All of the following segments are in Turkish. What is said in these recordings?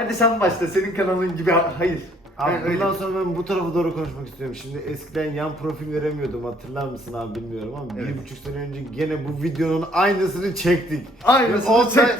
Hadi sen başla senin kanalın gibi hayır. Abi Ben öyle- bundan sonra ben bu tarafa doğru konuşmak istiyorum. Şimdi eskiden yan profil veremiyordum hatırlar mısın abi bilmiyorum ama Evet. bir buçuk sene önce gene bu videonun aynısını çektik. Aynısını O da çektik.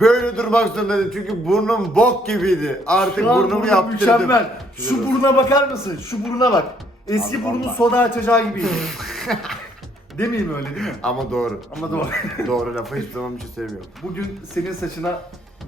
Böyle durmak zorundaydım çünkü burnum bok gibiydi. Artık Şu an burnumu burnun yaptırdım. Mükemmel. Şu buruna bakar mısın? Şu buruna bak. Eski Abi burnu vallahi. soda açacağı gibiydi. Demeyeyim öyle değil mi? Ama doğru. Ama doğru. doğru lafı hiçbir zaman bir şey sevmiyorum. Bugün senin saçına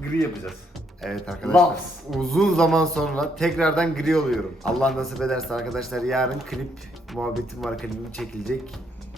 gri yapacağız. Evet arkadaşlar. Loves. Uzun zaman sonra tekrardan gri oluyorum. Allah nasip ederse arkadaşlar yarın klip muhabbetim var klibim çekilecek.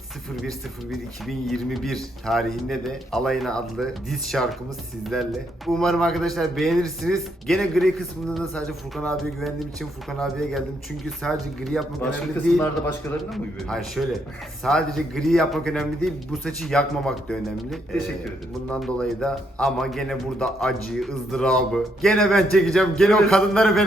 01.01.2021 tarihinde de Alayına adlı diz şarkımız sizlerle. Umarım arkadaşlar beğenirsiniz. Gene gri kısmında da sadece Furkan abiye güvendiğim için Furkan abiye geldim. Çünkü sadece gri yapmak Başka önemli değil. kısımlarda başkalarına mı güveniyorsun? Hayır şöyle, sadece gri yapmak önemli değil, bu saçı yakmamak da önemli. Ee, Teşekkür ederim. Bundan dolayı da ama gene burada acıyı, ızdırabı, gene ben çekeceğim, gene o kadınları ben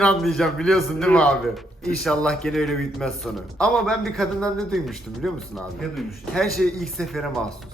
anlayacağım biliyorsun değil mi abi? İnşallah gene öyle bitmez sonu. Ama ben bir kadından ne duymuştum biliyor musun abi? Ne duymuştun? Her şey ilk sefere mahsus.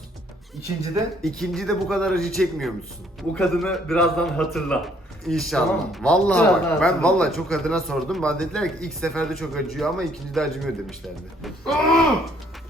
İkincide İkinci de bu kadar acı çekmiyor musun? bu kadını birazdan hatırla. İnşallah. Tamam? Vallahi Biraz bak daha ben hatırlayayım. vallahi çok kadına sordum. Bana dediler ki ilk seferde çok acıyor ama ikinci de acımıyor demişlerdi.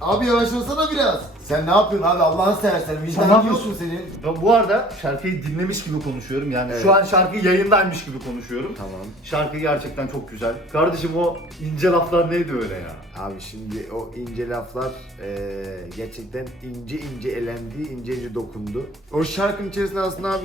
Abi yavaşlasana biraz. Sen ne yapıyorsun abi Allah'ını seversen Sen ne vicdan yok yapıyorsun? senin? Ben bu arada şarkıyı dinlemiş gibi konuşuyorum. Yani Evet. şu an şarkı yayındaymış gibi konuşuyorum. Tamam. Şarkı gerçekten çok güzel. Kardeşim o ince laflar neydi öyle ya? Abi şimdi o ince laflar eee, gerçekten ince ince elendi, ince ince dokundu. O şarkının içerisinde aslında abi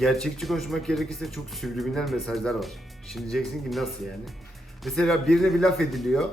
gerçekçi konuşmak gerekirse çok subliminal mesajlar var. Şimdi diyeceksin ki nasıl yani? Mesela birine bir laf ediliyor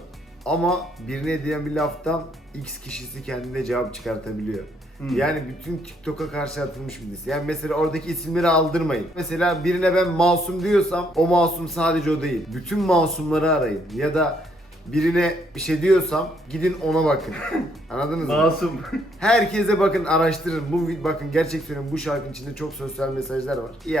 ama birine edilen bir laftan X kişisi kendine cevap çıkartabiliyor. Hmm. Yani bütün TikTok'a karşı atılmış bir dizi. Yani mesela oradaki isimleri aldırmayın. Mesela birine ben masum diyorsam o masum sadece o değil. Bütün masumları arayın. Ya da birine bir şey diyorsam gidin ona bakın. Anladınız mı? Masum. Herkese bakın araştırın. Bu vi- bakın gerçek söylüyorum bu şarkının içinde çok sosyal mesajlar var. İyi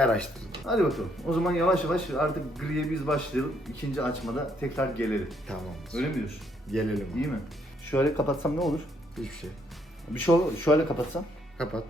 araştırın. Hadi bakalım. O zaman yavaş yavaş artık griye biz başlayalım. İkinci açmada tekrar gelelim. Tamam. Öyle mi diyorsun? Gelelim. İyi mi? Şöyle kapatsam ne olur? Hiçbir şey. Bir şey olur. Şöyle kapatsam. Kapat.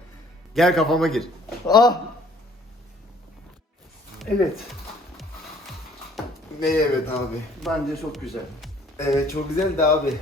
Gel kafama gir. Ah! Evet. Ne evet abi. Bence çok güzel. Evet çok güzeldi abi.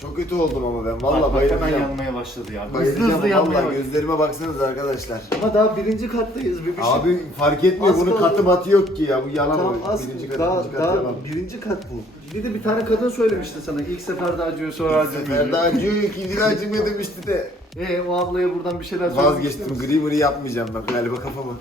Çok kötü oldum ama ben. Bak, Vallahi bak, hemen bayılacağım. yanmaya başladı ya. Hızlı Bayılacağım hızlı yanmaya vallahi başladı. gözlerime baksanız arkadaşlar. Ama daha birinci kattayız bebişim. Abi fark etmiyor Az bunun kaldı. katı matı yok ki ya bu yalan Tamam o. az birinci kat, daha, ikinci kat daha yalan. birinci kat bu. Bir de bir tane kadın söylemişti sana ilk seferde acıyor sonra acımıyor. Seferde acıyor ikinci de acımıyor demişti de. Ee o ablaya buradan bir şeyler söylemek Vazgeçtim ister misin? gri mri yapmayacağım bak galiba kafamı.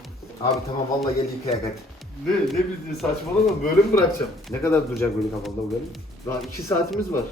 Abi tamam vallahi gel yıkayak hadi. Ne, ne bildiğin saçmalama böyle mi bırakacağım? Ne kadar duracak böyle kafamda bu benim? Daha iki saatimiz var.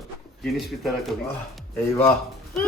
Geniş bir tarak alayım. Ah, eyvah.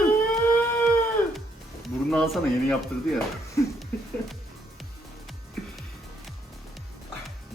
Burnunu alsana yeni yaptırdı ya.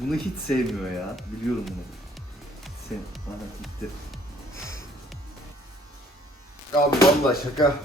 bunu hiç sevmiyor ya. Biliyorum bunu. Sen bana gitti. Abi vallahi şaka.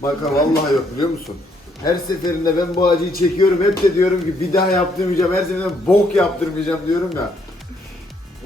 Maka vallahi yok biliyor musun? Her seferinde ben bu acıyı çekiyorum hep de diyorum ki bir daha yaptırmayacağım. Her seferinde bok yaptırmayacağım diyorum ya.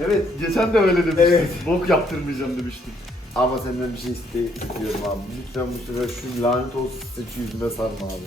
Evet, geçen de öyle demiştin. Evet. Bok yaptırmayacağım demiştin. Ama senden bir şey iste istiyorum abi. Lütfen bu sefer şu lanet olsun saçı yüzüme sarma abi.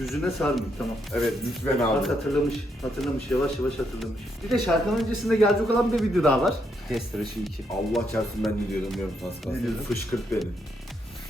Yüzüne sarmıyor tamam. Evet lütfen Bak abi. hatırlamış, hatırlamış, yavaş yavaş hatırlamış. Bir de şarkının öncesinde gelecek olan bir video daha var. Test tıraşı 2. Allah çarpsın ben ne diyordum musun az kalsın? Ne diyordun? Fışkırt beni.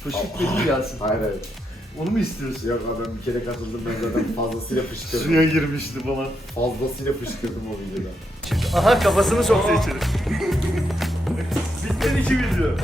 Fışık dedi gelsin. Hayır hayır. Onu mu istiyorsun? Yok abi ben bir kere katıldım ben zaten fazlasıyla fışkırdım. Suya girmişti falan. Fazlasıyla fışkırdım o videoda. Aha kafasını soktu içeri. Bitti iki video.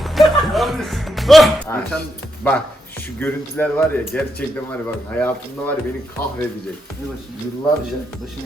Ha, Geçen- Bak şu görüntüler var ya gerçekten var ya bak hayatımda var ya beni kahredecek. Ne başını? Yıllarca Başını,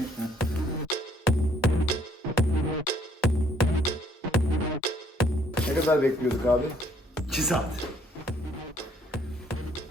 ne kadar bekliyorduk abi? İki saat.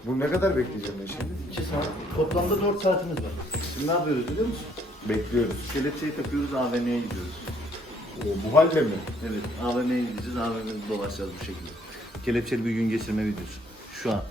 Bu ne kadar bekleyeceğim ben şimdi? İki saat. Toplamda dört saatimiz var. Şimdi ne yapıyoruz biliyor musun? Bekliyoruz. Kelepçeyi takıyoruz AVM'ye gidiyoruz. O, bu halde mi? Evet AVM'ye gideceğiz AVM'de dolaşacağız bu şekilde. Kelepçeli bir gün geçirme videosu. Şu an.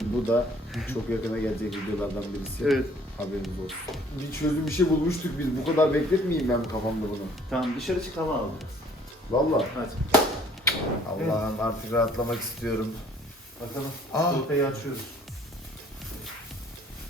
Bu da çok yakına gelecek videolardan birisi. Evet. Haberiniz olsun. Bir çözüm bir şey bulmuştuk biz. Bu kadar bekletmeyeyim ben kafamda bunu. Tamam dışarı çık hava al. Vallahi. Hadi. Allah'ım artık rahatlamak istiyorum. Bakalım. Aa. Ortayı açıyoruz.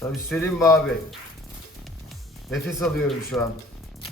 Tabii söyleyeyim mi abi? Nefes alıyorum şu an.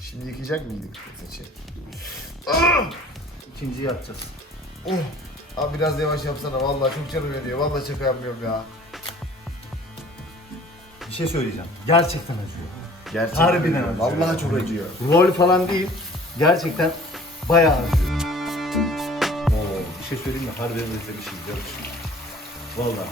Şimdi yıkayacak mıydık saçı? İkinciyi atacağız. Oh. Abi biraz yavaş yapsana vallahi çok canım yanıyor. Vallahi şaka yapmıyorum ya. Bir şey söyleyeceğim. Gerçekten acıyor. Gerçekten Harbiden acıyor. acıyor. Vallahi çok acıyor. Rol falan değil. Gerçekten bayağı acıyor. Bir şey söyleyeyim mi? Harbiden özlemişim canım. Vallahi.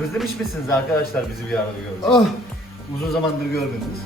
Özlemiş misiniz arkadaşlar bizi bir arada görmek? Ah. Uzun zamandır görmediniz.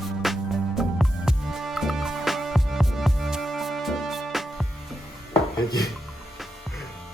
Peki.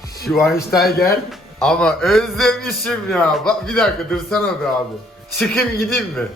Schweinsteiger ama özlemişim ya. Bak bir dakika dursana be abi. Çıkayım gideyim mi?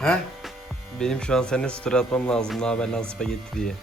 He? Benim şu an seninle story atmam lazım. Ne haber lan spagetti diye.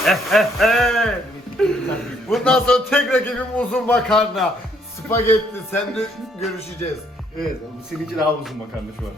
Bundan sonra tek rakibim uzun makarna. Spagetti senle görüşeceğiz. Evet, bu seninki daha uzun makarna şu an.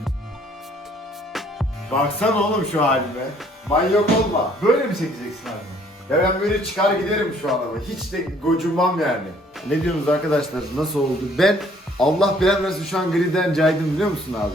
Baksana oğlum şu halime. Manyak olma. Böyle mi çekeceksin abi? Ya ben böyle çıkar giderim şu an ama. Hiç de gocunmam yani. Ne diyorsunuz arkadaşlar? Nasıl oldu? Ben Allah bilen versin şu an griden caydım biliyor musun abi?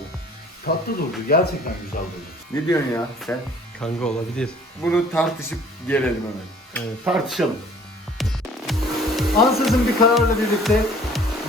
Tatlı durdu, gerçekten güzel durdu. Ne diyorsun ya sen? Kanka olabilir. Bunu tartışıp gelelim hemen. Tartışalım. Ansızın bir kararla birlikte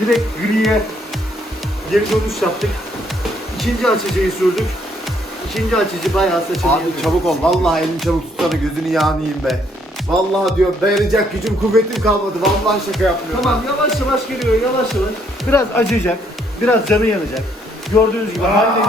direkt griye geri dönüş yaptık. İkinci açıcıyı sürdük. İkinci açıcı bayağı saçını Abi yakıyor. çabuk ol. Vallahi elini çabuk tutsana gözünü yiyeyim be. Vallahi diyorum dayanacak gücüm kuvvetim kalmadı. Vallahi şaka yapmıyorum. Tamam yavaş yavaş geliyor yavaş yavaş. Biraz acıyacak. Biraz canı yanacak. Gördüğünüz gibi halde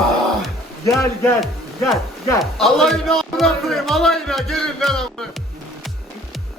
Gel gel gel gel. Alayına amına koyayım alayına gelin lan amına.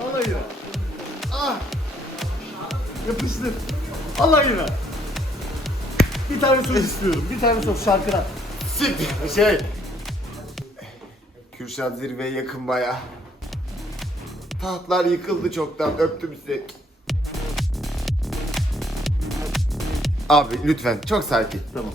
Alayına. Ah. Yapıştır. Alayına. Bir tane söz istiyorum. Bir tane söz şarkına. Sik şey. Kürşat zirveye yakın baya. Tahtlar yıkıldı çoktan öptüm sizi. Abi lütfen çok sakin. Tamam.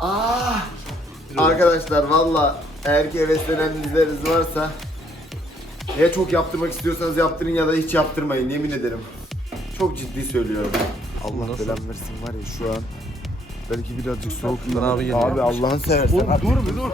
Ah. Arkadaşlar valla eğer ki heveslenen izleriniz varsa ya çok yaptırmak istiyorsanız yaptırın ya da hiç yaptırmayın yemin ederim. Çok ciddi söylüyorum. Allah Nasıl? belanı versin var ya şu an belki birazcık soğuk. Lan abi geliyor. Abi Allah'ın seversen. Oğlum dur bir dur.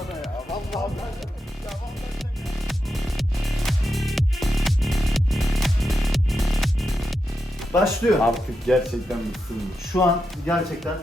Başlıyor. Artık gerçekten bitsin. Şu an gerçekten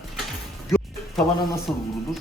gö- tavana nasıl vurulur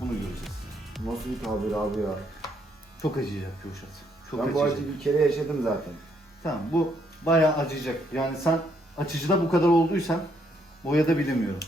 bunu göreceğiz. Nasıl bir tabir abi ya? Çok acıyacak Kürşat. Çok Ben bu acıyacak. acıyı bir kere yaşadım zaten. Tamam bu bayağı acıyacak. Yani sen açıcıda bu kadar olduysan boyada bilemiyorum.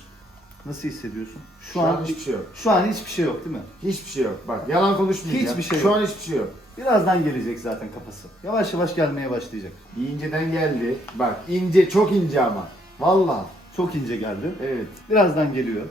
Nasıl hissediyorsun? Şu, Şu an, an hiçbir şey yok. şu an hiçbir şey yok değil mi? Hiçbir şey yok. Bak yalan konuşmayacağım. Hiçbir şey Şu yok. an hiçbir şey yok. Birazdan gelecek zaten kafası. Yavaş yavaş gelmeye başlayacak. İnceden geldi. Bak ince çok ince ama. Vallahi. Çok ince geldi. Evet. Birazdan geliyor.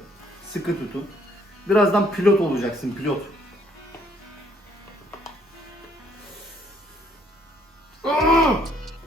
Sıkı tutun. Birazdan pilot olacaksın pilot.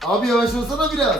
Abi yavaşlasana biraz.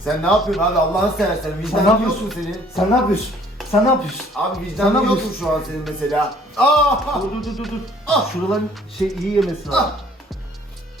Sen ne yapıyorsun abi Allah'ını seversen Sen ne vicdanın yapıyorsun? yoksun senin. Sen ne yapıyorsun? Sen ne yapıyorsun? Abi Sen ne vicdanın yoksun yapıyorsun? şu an senin mesela. Ah! Dur dur dur dur. dur. Ah! Şuraların şey iyi yemesi lazım. Ah!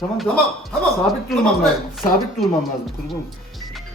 Tamam Tamam tamam. Sabit durman Tamam lazım. Sabit durman lazım kurbanım.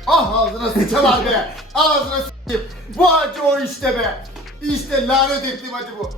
Ah ağzına sıçalar be. Ağzına sıçayım. Bu acı o işte be. İşte lanet ettiğim acı bu.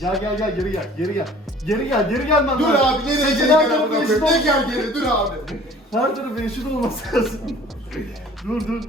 Gel gel gel geri gel geri gel. Geri gel geri gelmen Dur lazım. abi nereye geri gel amına koyayım. Ne gel geri dur abi. Her tarafı eşit olması lazım. dur dur.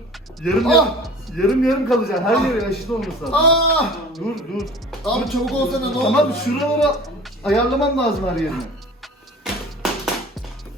Yarım Ah! yarım. Yarım yarım kalacaksın. Her yeri eşit olması lazım. Ah! Dur dur. Abi çabuk olsana ne olur. Tamam şuralara ayarlamam lazım her yerini.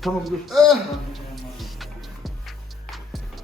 Tamam dur. Eh!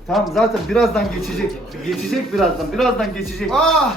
Tamam zaten birazdan geçecek. Geçecek birazdan. Birazdan geçecek. Ah!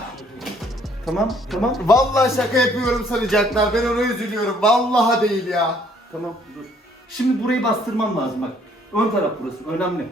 Tamam tamam. Vallahi şaka yapıyorum sanacaklar. Ben ona üzülüyorum. Vallahi değil ya. Tamam dur. Şimdi burayı bastırmam lazım bak. Ön taraf burası önemli.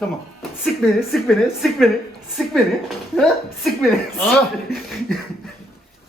Tamam. Sık beni, sık beni, sık beni, sık beni. Ha? Sık beni. Ah!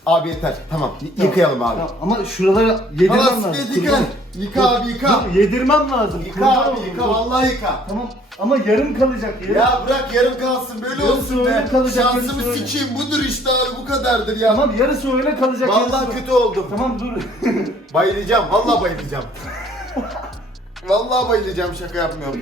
Abi yeter. Tamam. y- yıkayalım abi. Tamam, ama şuralara yedirmem lazım. yıka. Yıka abi, yıka. Dur, yedirmem lazım. Yıka Kurban abi olayım, yıka. dur. Vallahi yıka. Tamam ama yarım kalacak yarım. Ya bırak yarım kalsın böyle Yarısı olsun öyle be. kalacak, Şansımı yarısı öyle. sikeyim budur işte abi bu kadardır ya. Tamam yarısı öyle kalacak. Vallahi yarısı- kötü oldum. Tamam dur. Bayılacağım. Vallahi bayılacağım. Vallahi bayılacağım şaka yapmıyorum.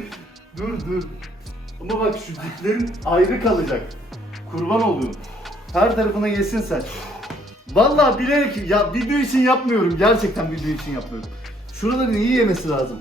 dur dur. Ama bak şu diplerin ayrı kalacak. Kurban oluyorum. Her tarafına geçsin saç. Vallahi bilerek ya video için yapmıyorum. Gerçekten video için yapmıyorum. Şuraların iyi yemesi lazım.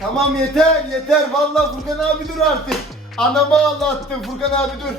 Tamam yeter yeter vallahi Furkan abi dur artık. Anama ağlattın Furkan abi dur.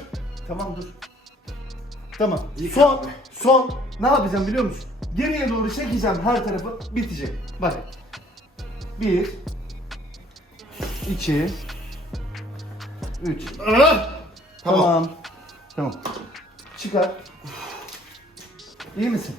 Tamam dur. Tamam. Son, son. Ne yapacağım biliyor musun? Geriye doğru çekeceğim her tarafı bitecek. Bak. Bir. iki, Üç. Tamam. Tamam. Çıkar. İyi misin?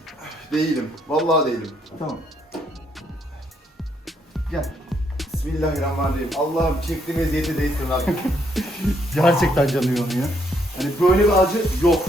Değilim vallahi değilim. Tamam. Gel. Bismillahirrahmanirrahim. Allah'ım çektiğim eziyeti değilsin abi. Gerçekten canı yanıyor. Hani böyle bir acı yok.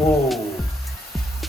Oo.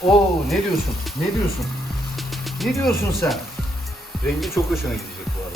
Oo ne diyorsun? Ne diyorsun? Ne diyorsun sen? Rengi çok hoşuna gidecek bu arada.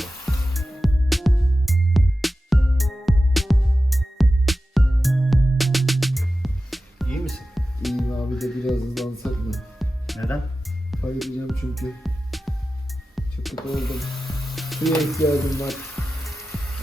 Suya ihtiyacım var.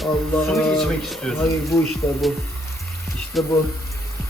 Allah. Su mu içmek istiyorsun? Hayır bu işte bu. İşte bu.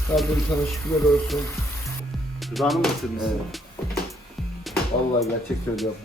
Rabbim sana şükürler olsun. Dudağını mı ısırmışsın? Evet. Vallahi gerçek söylüyorum.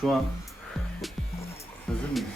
Şu an hazır mıyım?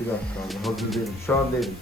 Bir dakika abi hazır değilim. Şu an değilim.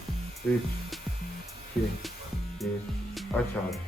3 2 1 Aç abi.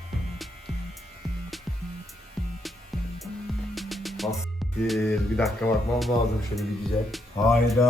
Bir, bir dakika bakmam lazım şöyle bir güzel. Hayda.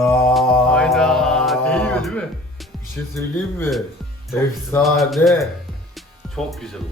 Değiyor değil mi? Bir şey söyleyeyim mi? Efsane. Çok güzel oldu.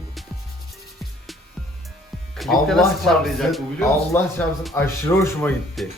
Klipte nasıl parlayacak bu biliyor musun? Allah çarpsın aşırı hoşuma gitti.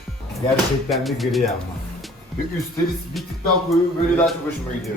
Gerçekten de gri ama. Bir üstleri bir tık daha koyu böyle daha çok hoşuma gidiyor.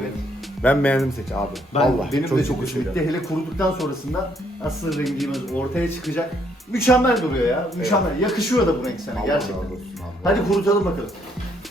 Ben beğendim seç abi. Ben, Vallahi benim çok de çok hoşuma gitti. Hele kuruduktan sonrasında asıl rengimiz ortaya çıkacak. Mükemmel duruyor ya. Mükemmel. Yakışıyor da bu renk sana Allah gerçekten. razı olsun abi. Hadi kurutalım bakalım.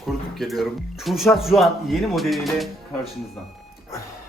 Kurutup geliyorum. Kürşat şu an yeni modeliyle karşınızda.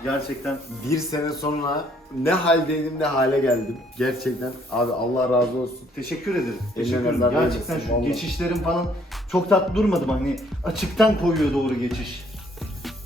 Gerçekten Bir sene sonra ne haldeydim ne hale geldim. Gerçekten abi Allah razı olsun. teşekkür ederim. Teşekkür ederim. nazar Gerçekten değmesin, şu vallahi. geçişlerin falan çok tatlı durmadı mı? Hani açıktan koyuyor doğru geçiş.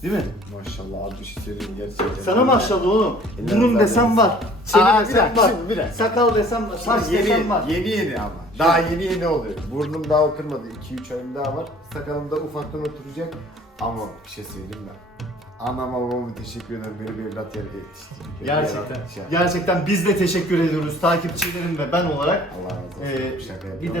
Değil mi? Maşallah abi bir şey söyleyeyim gerçekten. Sana maşallah oğlum. Eline Burun desem var. Çene Aa, bir desem dakika, var. şimdi bir dakika. Sakal desem var. Saç yeni, desem var. yeni yeni ama. Daha yeni yeni oluyor. Burnum daha oturmadı. 2-3 ayım daha var. Sakalım da ufaktan oturacak. Ama bir şey söyleyeyim ben. Anama babama teşekkür ederim. Beni bir evlat yere yetiştirdi. Gerçekten. Şey- Gerçekten biz de teşekkür ediyoruz takipçilerim ve ben olarak. Allah razı olsun. Ee, Şaka bir yapıyorum.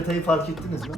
detayı fark ettiniz mi?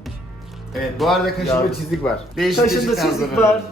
Evet bu arada kaşımda Ya- çizik var. Değişik Kaşında çizik var.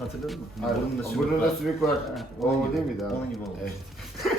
Var. Hatırladın mı? Aynen. Burnunda sümük Burnunda var. sümük var. onun O gibi. değil miydi abi? Onun gibi oldu. Evet.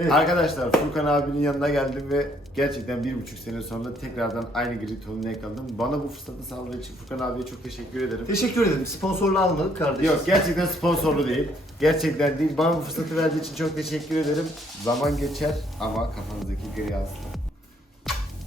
Evet. Arkadaşlar Furkan abinin yanına geldim ve gerçekten bir buçuk sene sonra tekrardan aynı gri tonuna yakaladım. Bana bu fırsatı sağladığı için Furkan abiye çok teşekkür ederim. Teşekkür ederim. Sponsorluğu almadık kardeşim. Yok gerçekten sponsorlu değil. Gerçekten değil. Bana bu fırsatı verdiği için çok teşekkür ederim. Zaman geçer ama kafanızdaki gri asla.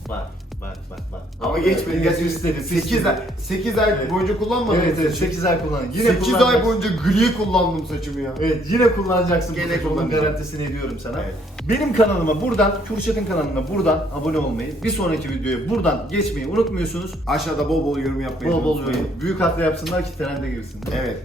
Bak bak bak bak. Ama geçmedi. Gerçekten istedi, 8 istedi. ay, 8 ay Evet. boyunca kullanmadın Evet mı evet saçı? 8 ay kullan. Yine 8 ay kullanacaksın. boyunca gri kullandım saçımı ya. Evet yine kullanacaksın. Gene Gene bunun kullanacağım. garantisini ediyorum sana. Evet. Benim kanalıma buradan, Kürşat'ın kanalına buradan abone olmayı, bir sonraki videoya buradan geçmeyi unutmuyorsunuz. Aşağıda bol bol yorum yapmayı Bol bol unutmayın. yorum. Büyük harfle yapsınlar ki trende girsin. Evet.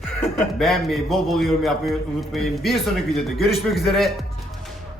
Beğenmeyi, bol bol yorum yapmayı unutmayın. Bir sonraki videoda görüşmek üzere.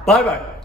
Bay bay.